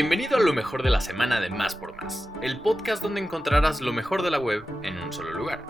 Bienvenido a lo mejor de la semana de Más por Más, el podcast donde encontrarás lo mejor de la web en un solo lugar.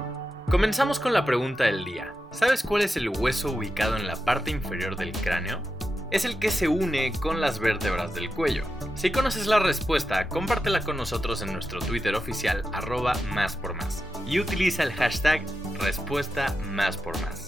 Comenzamos con la pregunta del día. ¿Sabes cuál es el hueso ubicado en la parte inferior del cráneo? Es el que se une con las vértebras del cuello. Si conoces la respuesta, compártela con nosotros en nuestro Twitter oficial arroba más por más y utiliza el hashtag respuesta más por más.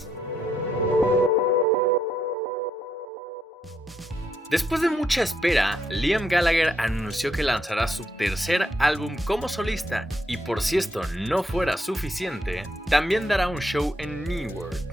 Después de mucha espera, Liam Gallagher anunció que lanzará su tercer álbum como solista y por si esto no fuera suficiente, también dará un show en New World.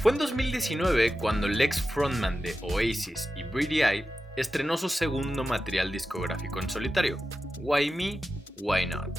Fue en 2019 cuando el ex frontman de Oasis y Pretty Eye estrenó su segundo material discográfico en solitario, Why Me, Why Not.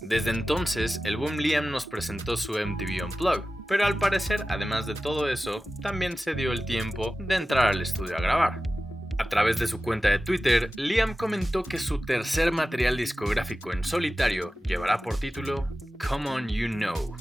Desde entonces, el boom Liam nos presentó su MTV Unplugged, pero al parecer, además de todo eso, también se dio el tiempo de entrar al estudio a grabar. A través de su cuenta de Twitter, Liam comentó que su tercer material discográfico en solitario llevará por título Come On You Know,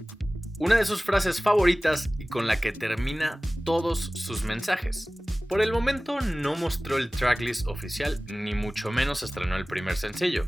una de sus frases favoritas y con la que termina todos sus mensajes. Por el momento no mostró el tracklist oficial ni mucho menos estrenó el primer sencillo,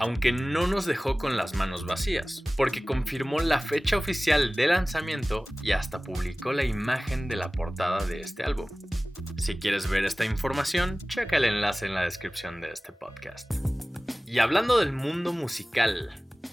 aunque no nos dejó con las manos vacías, porque confirmó la fecha oficial de lanzamiento y hasta publicó la imagen de la portada de este álbum. Si quieres ver esta información, checa el enlace en la descripción de este podcast. Y hablando del mundo musical,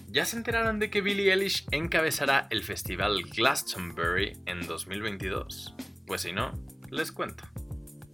¿ya se enteraron de que Billie Eilish encabezará el festival Glastonbury en 2022? Pues si no, les cuento.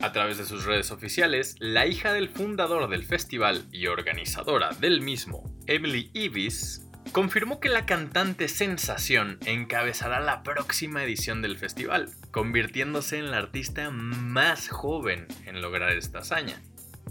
A través de sus redes oficiales, la hija del fundador del festival y organizadora del mismo, Emily Evis, confirmó que la cantante Sensación encabezará la próxima edición del festival, convirtiéndose en la artista más joven en lograr esta hazaña.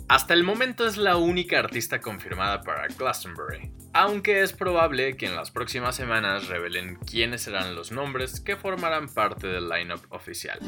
Hasta el momento es la única artista confirmada para Glastonbury, aunque es probable que en las próximas semanas revelen quiénes serán los nombres que formarán parte del lineup oficial.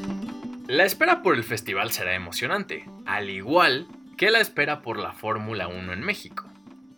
La espera por el festival será emocionante, al igual que la espera por la Fórmula 1 en México.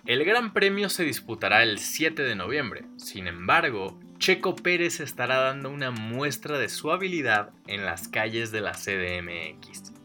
El Gran Premio se disputará el 7 de noviembre, sin embargo, Checo Pérez estará dando una muestra de su habilidad en las calles de la CDMX.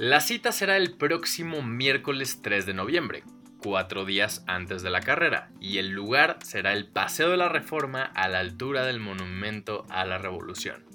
La cita será el próximo miércoles 3 de noviembre, cuatro días antes de la carrera, y el lugar será el Paseo de la Reforma a la altura del Monumento a la Revolución.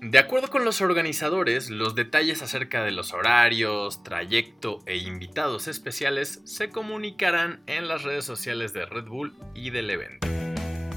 De acuerdo con los organizadores, los detalles acerca de los horarios, trayecto e invitados especiales se comunicarán en las redes sociales de Red Bull y del evento.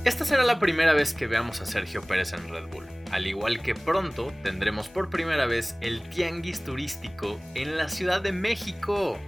Esta será la primera vez que veamos a Sergio Pérez en Red Bull, al igual que pronto tendremos por primera vez el Tianguis turístico en la Ciudad de México.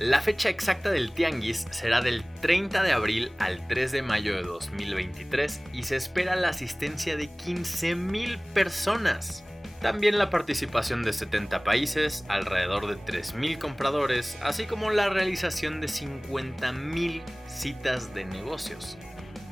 La fecha exacta del Tianguis será del 30 de abril al 3 de mayo de 2023 y se espera la asistencia de 15.000 personas. También la participación de 70 países, alrededor de 3.000 compradores, así como la realización de 50.000 citas de negocios.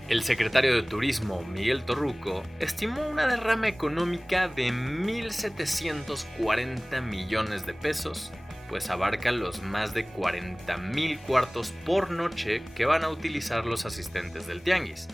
El secretario de Turismo, Miguel Torruco, estimó una derrama económica de 1.740 millones de pesos pues abarca los más de 40.000 cuartos por noche que van a utilizar los asistentes del tianguis.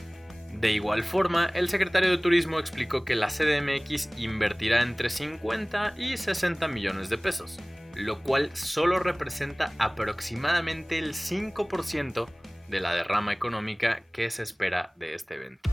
De igual forma, el secretario de Turismo explicó que la CDMX invertirá entre 50 y 60 millones de pesos, lo cual solo representa aproximadamente el 5% de la derrama económica que se espera de este evento.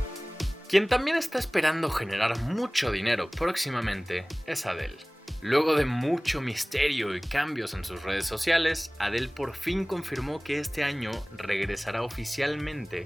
Quien también está esperando generar mucho dinero próximamente es Adele. Luego de mucho misterio y cambios en sus redes sociales, Adele por fin confirmó que este año regresará oficialmente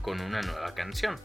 con una nueva canción.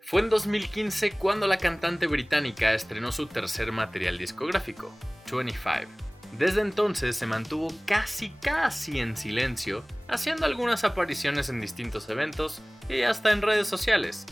Fue en 2015 cuando la cantante británica estrenó su tercer material discográfico, 25. Desde entonces se mantuvo casi casi en silencio, haciendo algunas apariciones en distintos eventos y hasta en redes sociales,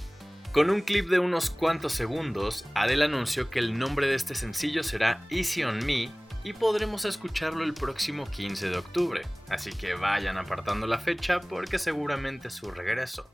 con un clip de unos cuantos segundos, Adele anunció que el nombre de este sencillo será Easy on Me y podremos escucharlo el próximo 15 de octubre, así que vayan apartando la fecha porque seguramente su regreso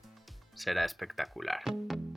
será espectacular.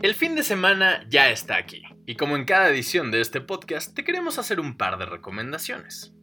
El fin de semana ya está aquí, y como en cada edición de este podcast, te queremos hacer un par de recomendaciones.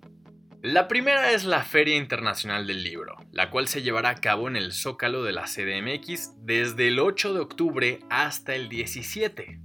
La primera es la Feria Internacional del Libro, la cual se llevará a cabo en el Zócalo de la CDMX desde el 8 de octubre hasta el 17.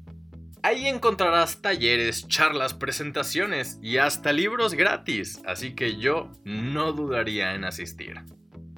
Ahí encontrarás talleres, charlas, presentaciones y hasta libros gratis, así que yo no dudaría en asistir.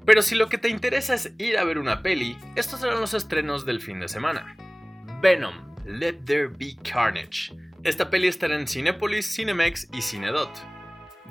Pero si lo que te interesa es ir a ver una peli, estos serán los estrenos del fin de semana. Venom, Let There Be Carnage. Esta peli estará en Cinepolis, Cinemex y Cinedot.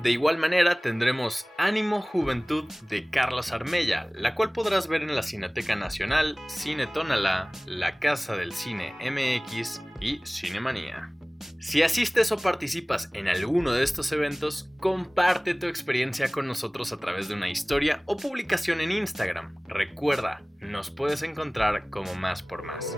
De igual manera tendremos Ánimo Juventud de Carlos Armella, la cual podrás ver en la Cineteca Nacional, Cine Tonalá, La Casa del Cine MX y Cinemanía. Si asistes o participas en alguno de estos eventos, comparte tu experiencia con nosotros a través de una historia o publicación en Instagram. Recuerda, nos puedes encontrar como más por más.